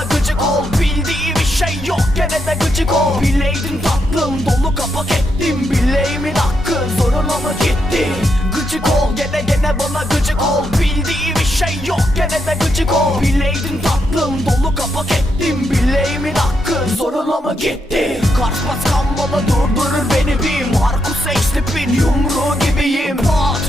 bana gıcık ol Bildiği bir şey yok gene de gıcık ol. Bileydin tatlım dolu kapak ettim Bileğimin hakkı zoruna mı gitti? Gıcık ol gene gene bana gıcık ol. Bildiği bir şey yok gene de gıcık ol. Bileydin tatlım dolu kapak ettim Bileğimin hakkı zoruna mı gitti? Kaçmaz kanmalı durdurur beni bir Markus Eşlip'in yumruğu gibiyim. Pat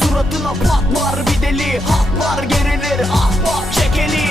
suratına patlar bir deli Hatlar gerilir ahbap çekeli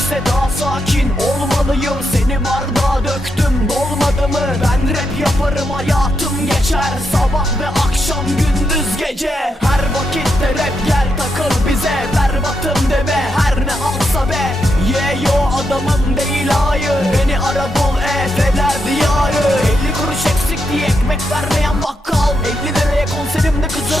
Neyse daha sakin olmalıyım. Seni bardağa döktüm dolmadı mı? Ben rap yaparım hayatım geçer. Sabah ve akşam gündüz gece. Her vakitte rap gel takıl bize. Berbatım deme her ne alsa be. Ye yo adamım değil hayır. Beni ara bul efeler diyarı. 50 kuruş eksik diye ekmek vermeyen bakkal. 50 liraya konserimde kızım.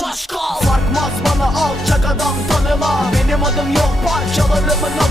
Şaşkal. Farkmaz bana alçak adam tanıma. Benim adım yok parçalarımın adı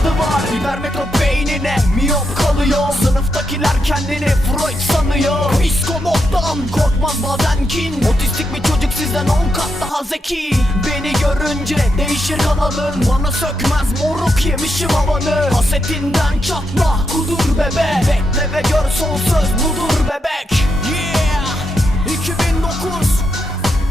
Biber metro beynine. Miyop kalıyor Sınıftakiler kendini Freud sanıyor. Psikomottan korkmaz bazen kin. Otistik bir çocuk sizden 10 kat daha zeki. Beni görünce değişir kanalın. Bana sökmez moruk yemişim havanı. Kasetinden çatla kudur bebe. Bekle ve gör son söz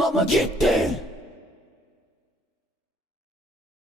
Mı gitti